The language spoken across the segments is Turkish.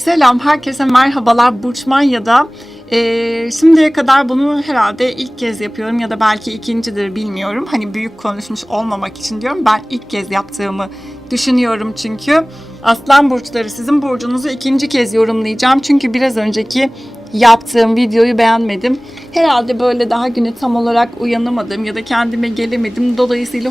Selam, herkese merhabalar. Burçmanya'da e, şimdiye kadar bunu herhalde ilk kez yapıyorum ya da belki ikincidir bilmiyorum. Hani büyük konuşmuş olmamak için diyorum. Ben ilk kez yaptığımı düşünüyorum çünkü. Aslan burçları sizin burcunuzu ikinci kez yorumlayacağım. Çünkü biraz önceki yaptığım videoyu beğenmedim. Herhalde böyle daha güne tam olarak uyanamadım ya da kendime gelemedim. Dolayısıyla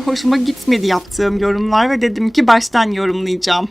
hoşuma gitmedi yaptığım yorumlar ve dedim ki baştan yorumlayacağım.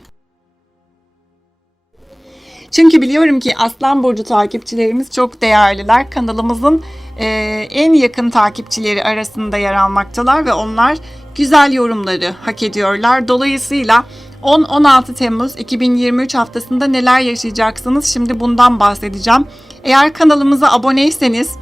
Çünkü biliyorum ki Aslan Burcu takipçilerimiz çok değerliler. Kanalımızın e, en yakın takipçileri arasında yer almaktalar ve onlar güzel yorumları hak ediyorlar. Dolayısıyla 10-16 Temmuz 2023 haftasında neler yaşayacaksınız şimdi bundan bahsedeceğim. Eğer kanalımıza aboneyseniz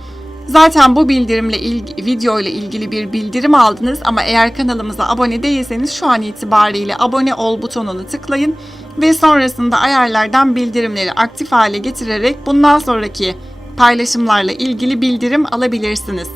Zaten bu bildirimle ilgi, video ile ilgili bir bildirim aldınız ama eğer kanalımıza abone değilseniz şu an itibariyle abone ol butonunu tıklayın ve sonrasında ayarlardan bildirimleri aktif hale getirerek bundan sonraki paylaşımlarla ilgili bildirim alabilirsiniz.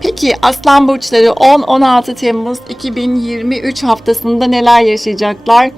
Peki Aslan Burçları 10-16 Temmuz 2023 haftasında neler yaşayacaklar?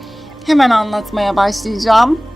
Hemen anlatmaya başlayacağım.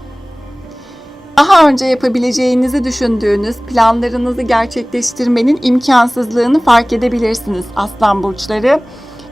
Daha önce yapabileceğinizi düşündüğünüz planlarınızı gerçekleştirmenin imkansızlığını fark edebilirsiniz Aslan Burçları.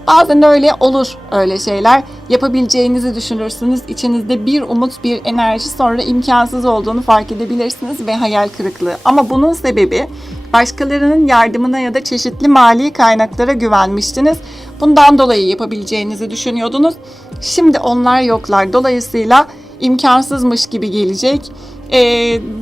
Bazen öyle olur öyle şeyler. Yapabileceğinizi düşünürsünüz. İçinizde bir umut, bir enerji sonra imkansız olduğunu fark edebilirsiniz ve hayal kırıklığı. Ama bunun sebebi başkalarının yardımına ya da çeşitli mali kaynaklara güvenmiştiniz. Bundan dolayı yapabileceğinizi düşünüyordunuz. Şimdi onlar yoklar. Dolayısıyla imkansızmış gibi gelecek. E,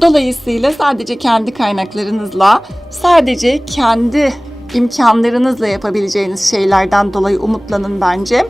dolayısıyla sadece kendi kaynaklarınızla, sadece kendi imkanlarınızla yapabileceğiniz şeylerden dolayı umutlanın bence.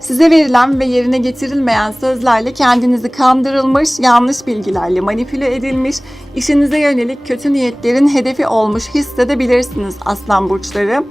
Size verilen ve yerine getirilmeyen sözlerle kendinizi kandırılmış, yanlış bilgilerle manipüle edilmiş, işinize yönelik kötü niyetlerin hedefi olmuş hissedebilirsiniz aslan burçları.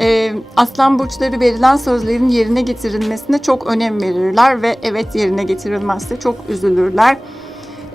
Ee, aslan burçları verilen sözlerin yerine getirilmesine çok önem verirler ve evet yerine getirilmezse çok üzülürler.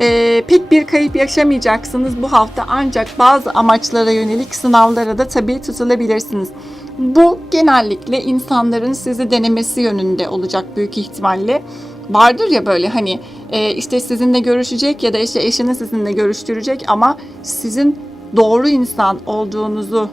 Ee, pek bir kayıp yaşamayacaksınız bu hafta ancak bazı amaçlara yönelik sınavlara da tabii tutulabilirsiniz. Bu genellikle insanların sizi denemesi yönünde olacak büyük ihtimalle. Vardır ya böyle hani e, işte sizinle görüşecek ya da işte eşini sizinle görüştürecek ama sizin doğru insan olduğunuzu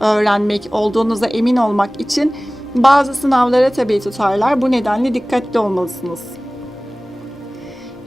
öğrenmek, olduğunuza emin olmak için bazı sınavlara tabii tutarlar. Bu nedenle dikkatli olmalısınız.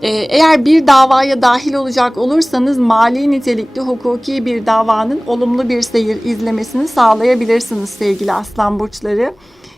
Ee, eğer bir davaya dahil olacak olursanız mali nitelikli hukuki bir davanın olumlu bir seyir izlemesini sağlayabilirsiniz sevgili aslan burçları.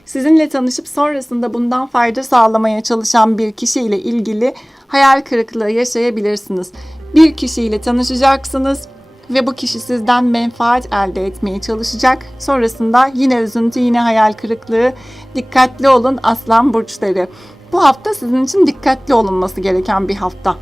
Sizinle tanışıp sonrasında bundan fayda sağlamaya çalışan bir kişiyle ilgili hayal kırıklığı yaşayabilirsiniz. Bir kişiyle tanışacaksınız ve bu kişi sizden menfaat elde etmeye çalışacak. Sonrasında yine üzüntü, yine hayal kırıklığı. Dikkatli olun aslan burçları. Bu hafta sizin için dikkatli olunması gereken bir hafta.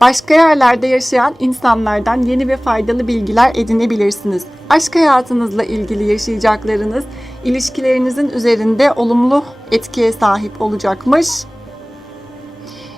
Başka yerlerde yaşayan insanlardan yeni ve faydalı bilgiler edinebilirsiniz. Aşk hayatınızla ilgili yaşayacaklarınız ilişkilerinizin üzerinde olumlu etkiye sahip olacakmış.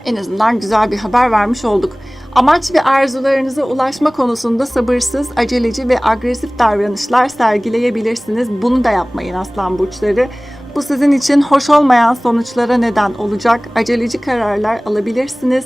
En azından güzel bir haber vermiş olduk. Amaç ve arzularınıza ulaşma konusunda sabırsız, aceleci ve agresif davranışlar sergileyebilirsiniz. Bunu da yapmayın aslan burçları. Bu sizin için hoş olmayan sonuçlara neden olacak. Aceleci kararlar alabilirsiniz.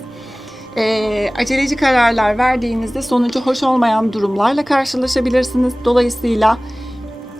E, aceleci kararlar verdiğinizde sonucu hoş olmayan durumlarla karşılaşabilirsiniz. Dolayısıyla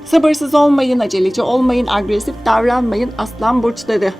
sabırsız olmayın, aceleci olmayın, agresif davranmayın aslan burçları.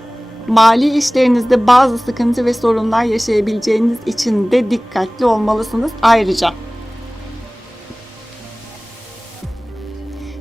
Mali işlerinizde bazı sıkıntı ve sorunlar yaşayabileceğiniz için de dikkatli olmalısınız ayrıca.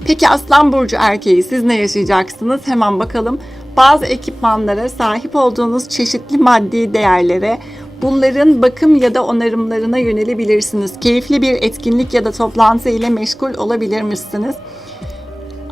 Peki Aslan Burcu erkeği siz ne yaşayacaksınız? Hemen bakalım. Bazı ekipmanlara sahip olduğunuz çeşitli maddi değerlere, bunların bakım ya da onarımlarına yönelebilirsiniz. Keyifli bir etkinlik ya da toplantı ile meşgul olabilir misiniz?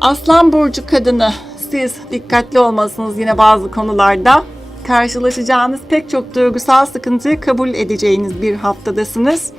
Aslan Burcu kadını siz dikkatli olmalısınız yine bazı konularda. Karşılaşacağınız pek çok duygusal sıkıntıyı kabul edeceğiniz bir haftadasınız.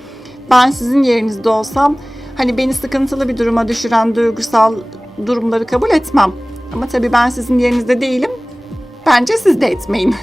Ben sizin yerinizde olsam hani beni sıkıntılı bir duruma düşüren duygusal durumları kabul etmem. Ama tabii ben sizin yerinizde değilim. Bence siz de etmeyin.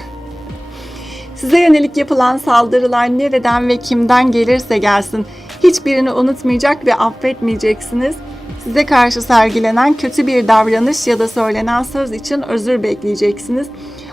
Size yönelik yapılan saldırılar nereden ve kimden gelirse gelsin hiçbirini unutmayacak ve affetmeyeceksiniz. Size karşı sergilenen kötü bir davranış ya da söylenen söz için özür bekleyeceksiniz.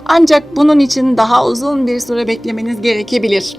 Ancak bunun için daha uzun bir süre beklemeniz gerekebilir.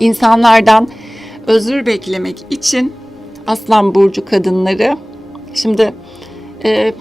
İnsanlardan özür beklemek için Aslan burcu kadınları şimdi e,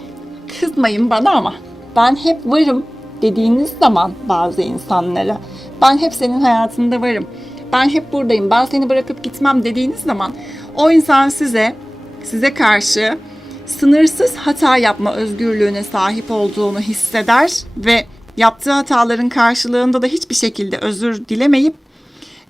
kızmayın bana ama ben hep varım dediğiniz zaman bazı insanlara ben hep senin hayatında varım. Ben hep buradayım. Ben seni bırakıp gitmem dediğiniz zaman o insan size size karşı sınırsız hata yapma özgürlüğüne sahip olduğunu hisseder ve yaptığı hataların karşılığında da hiçbir şekilde özür dilemeyip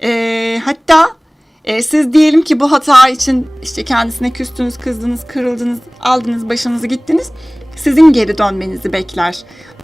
e, hatta e, siz diyelim ki bu hata için işte kendisine küstünüz, kızdınız, kırıldınız, aldınız başınızı gittiniz. Sizin geri dönmenizi bekler.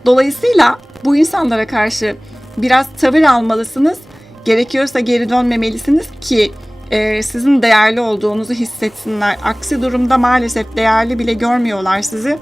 Dolayısıyla bu insanlara karşı biraz tavır almalısınız. Gerekiyorsa geri dönmemelisiniz ki e, sizin değerli olduğunuzu hissetsinler. Aksi durumda maalesef değerli bile görmüyorlar sizi.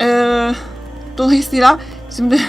E, dolayısıyla şimdi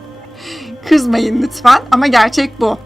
kızmayın lütfen ama gerçek bu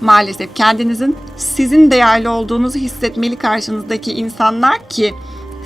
maalesef kendinizin sizin değerli olduğunuzu hissetmeli karşınızdaki insanlar ki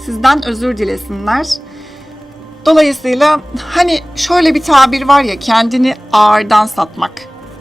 sizden özür dilesinler. Dolayısıyla hani şöyle bir tabir var ya kendini ağırdan satmak.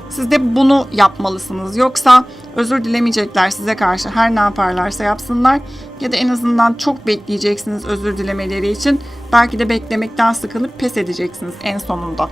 Siz de bunu yapmalısınız. Yoksa özür dilemeyecekler size karşı her ne yaparlarsa yapsınlar. Ya da en azından çok bekleyeceksiniz özür dilemeleri için. Belki de beklemekten sıkılıp pes edeceksiniz en sonunda.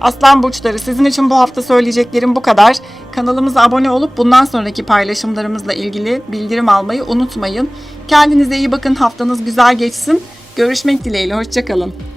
Aslan burçları sizin için bu hafta söyleyeceklerim bu kadar. Kanalımıza abone olup bundan sonraki paylaşımlarımızla ilgili bildirim almayı unutmayın. Kendinize iyi bakın. Haftanız güzel geçsin. Görüşmek dileğiyle. Hoşçakalın.